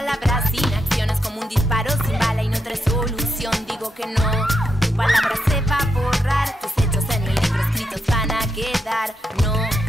palabras sin acciones como un disparo sin bala y no otra solución. Digo que no, tu palabra se va a borrar, tus hechos en el libro escritos van a quedar. No.